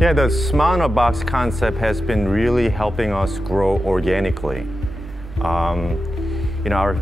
Yeah, the Smile Box concept has been really helping us grow organically. Um, you know, our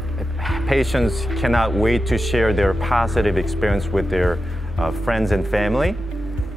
patients cannot wait to share their positive experience with their uh, friends and family,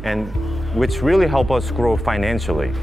and which really help us grow financially.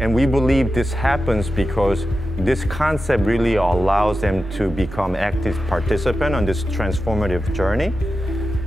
And we believe this happens because this concept really allows them to become active participant on this transformative journey.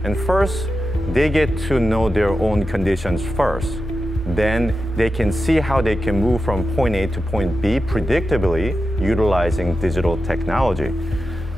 And first, they get to know their own conditions first. Then they can see how they can move from point A to point B predictably utilizing digital technology.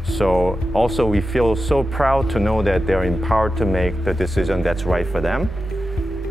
So also we feel so proud to know that they're empowered to make the decision that's right for them.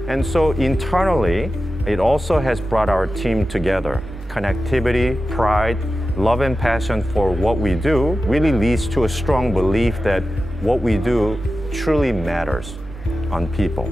And so internally, it also has brought our team together. Connectivity, pride, love and passion for what we do really leads to a strong belief that what we do truly matters on people.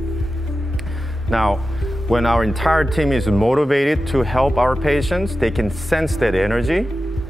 Now, when our entire team is motivated to help our patients, they can sense that energy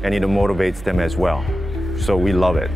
and it motivates them as well. So we love it.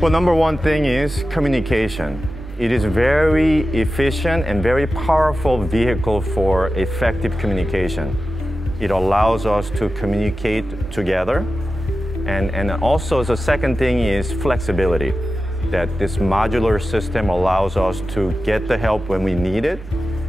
Well, number one thing is communication. It is a very efficient and very powerful vehicle for effective communication. It allows us to communicate together. And, and also the second thing is flexibility, that this modular system allows us to get the help when we need it,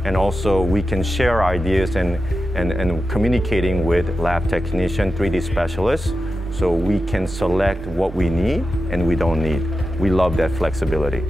and also we can share ideas and, and, and communicating with lab technician, 3D specialists, so we can select what we need and we don't need. We love that flexibility.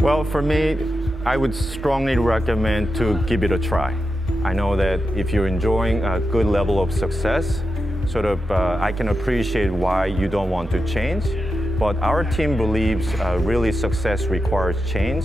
Well, for me, I would strongly recommend to give it a try. I know that if you're enjoying a good level of success, sort of, uh, I can appreciate why you don't want to change. But our team believes uh, really success requires change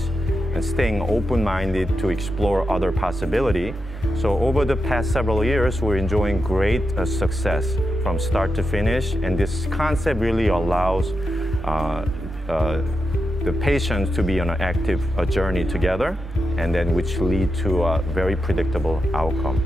and staying open-minded to explore other possibility. So over the past several years, we're enjoying great uh, success from start to finish, and this concept really allows uh, uh the patients to be on an active journey together and then which lead to a very predictable outcome.